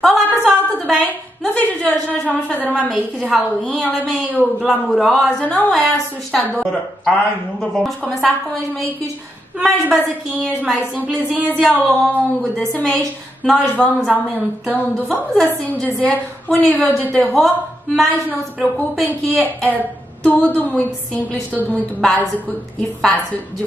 Olá pessoal, tudo bem? No vídeo de hoje nós vamos fazer uma make de Halloween, ela é meio glamurosa, não é assustadora. Ainda vamos... Vamos começar com as makes mais basiquinhas, mais simplesinhas e ao longo desse mês nós vamos aumentando, vamos assim dizer, o nível de terror, mas não se preocupem que é tudo muito simples, tudo muito básico e fácil de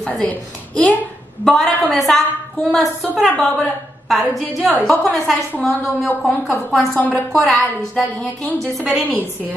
fazer. E bora começar com uma super abóbora para o dia de hoje. Vou começar esfumando o meu côncavo com a sombra Corales, da linha Quem Disse Berenice.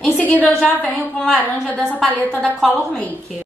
Em seguida eu já venho com laranja dessa paleta da Color Make.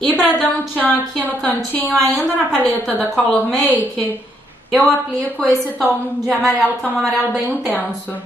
E para dar um tchan aqui no cantinho, ainda na paleta da Color Make, eu aplico esse tom de amarelo, que é um amarelo bem intenso.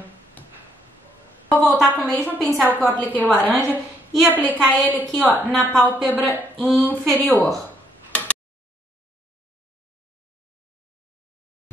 Vou voltar com o mesmo pincel que eu apliquei o laranja e aplicar ele aqui, ó, na pálpebra inferior.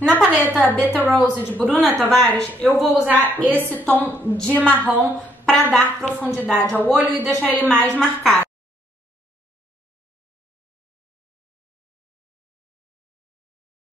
Na paleta Beta Rose de Bruna Tavares, eu vou usar esse tom de marrom para dar profundidade ao olho e deixar ele mais marcado.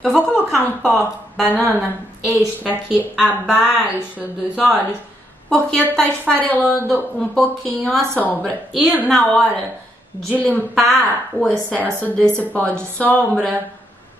Eu vou colocar um pó banana extra aqui abaixo dos olhos porque tá esfarelando um pouquinho a sombra. E na hora de limpar o excesso desse pó de sombra,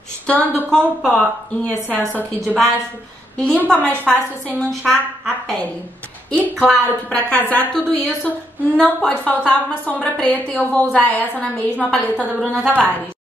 estando com o pó em excesso aqui de baixo, limpa mais fácil sem manchar a pele. E claro que para casar tudo isso, não pode faltar uma sombra preta e eu vou usar essa na mesma paleta da Bruna Tavares.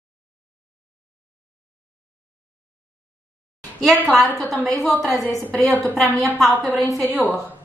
E é claro que eu também vou trazer esse preto para minha pálpebra inferior.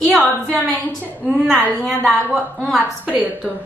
E, obviamente, na linha d'água, um lápis preto.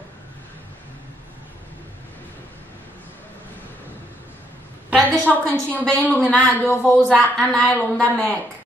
Para deixar o cantinho bem iluminado, eu vou usar a Nylon da MAC.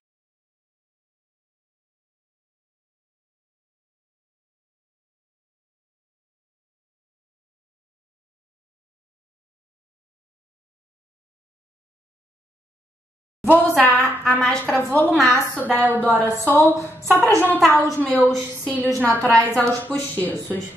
Vou usar máscara volumaço da Eudora Soul, só para juntar os meus cílios naturais aos postiços.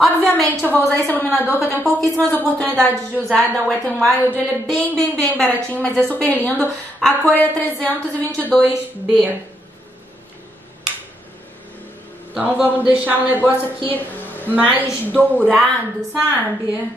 Obviamente eu vou usar esse iluminador que eu tenho pouquíssimas oportunidades de usar, da Wet n Wild. Ele é bem, bem, bem baratinho, mas é super lindo. A cor é 322B. Então vamos deixar um negócio aqui mais dourado, sabe?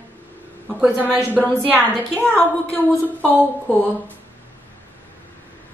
Uma coisa mais bronzeada, que é algo que eu uso pouco.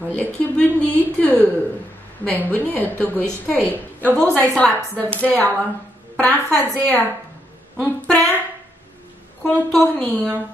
Olha que bonito. Bem bonito, gostei. Eu vou usar esse lápis da Vizela pra fazer um pré-contorninho.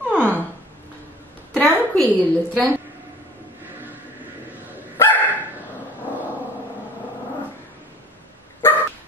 Hum, tranquilo, tranquilo.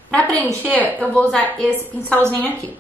Para preencher, eu vou usar esse pincelzinho aqui.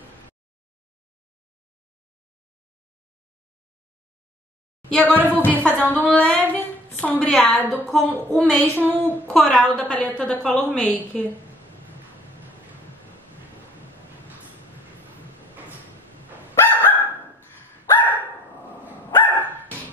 E agora eu vou vir fazendo um leve sombreado com o mesmo coral da paleta da Color Make.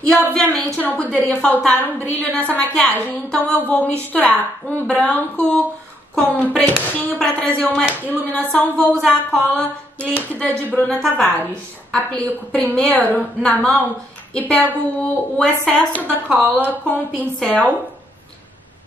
E obviamente não poderia faltar um brilho nessa maquiagem, então eu vou misturar um branco com um pretinho para trazer uma iluminação, vou usar a cola líquida de Bruna Tavares. Aplico primeiro na mão e pego o, excesso da cola com o pincel,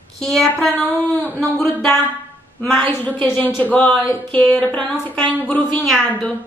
que é para não, não grudar mais do que a gente queira, para não ficar engruvinhado,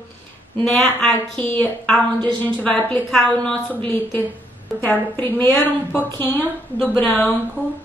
né, aqui aonde a gente vai aplicar o nosso glitter. Eu pego primeiro um pouquinho do branco,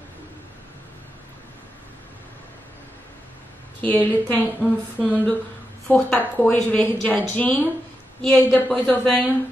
que ele tem um fundo furtacô esverdeadinho. E aí depois eu venho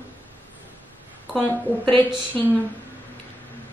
com o pretinho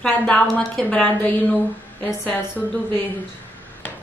para dar uma quebrada aí no excesso do verde.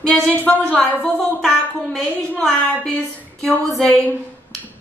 Minha gente, vamos lá. Eu vou voltar com o mesmo lápis que eu usei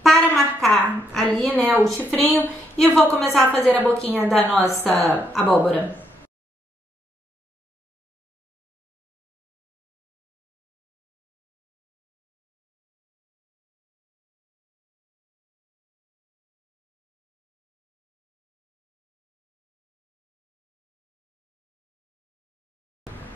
para marcar ali, né, o chifrinho e vou começar a fazer a boquinha da nossa abóbora.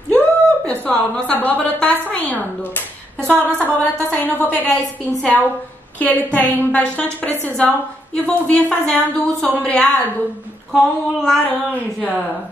Uh, pessoal, nossa abóbora tá saindo. Pessoal, nossa abóbora tá saindo. Eu vou pegar esse pincel que ele tem bastante precisão e vou vir fazendo o sombreado com o laranja.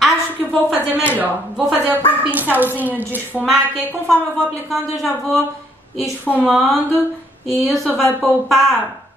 Acho que vou fazer melhor. Vou fazer com um pincelzinho de esfumar, que aí conforme eu vou aplicando eu já vou esfumando e isso vai poupar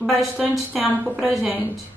bastante tempo pra gente.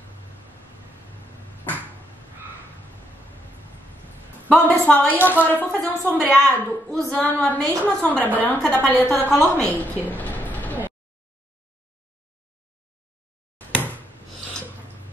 Bom, pessoal, aí agora eu vou fazer um sombreado usando a mesma sombra branca da paleta da Color Make.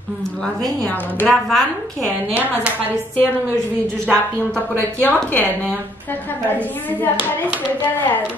Hum, lá vem ela. Gravar não quer, né? Mas aparecer nos meus vídeos da pinta por aqui, ela quer, né? Tá acabadinho, mas já apareceu, galera.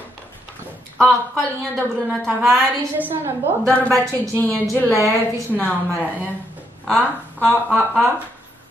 Ó, colinha da Bruna Tavares. Injeção na boca? Dando batidinha de leves. Não, Maraia. Ó, ó, ó, ó.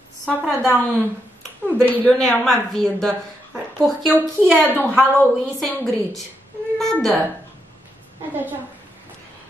Só pra dar um um brilho, né? Uma vida. Porque o que é de um Halloween sem um grit? Nada. Então, tchau.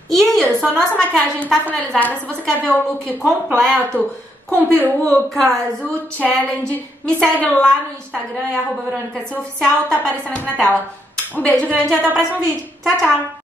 E é isso, a nossa maquiagem tá finalizada. Se você quer ver o look completo, com perucas, o challenge, me segue lá no Instagram, é arroba Verônica Oficial, tá aparecendo aqui na tela. Um beijo grande e até o próximo vídeo. Tchau, tchau!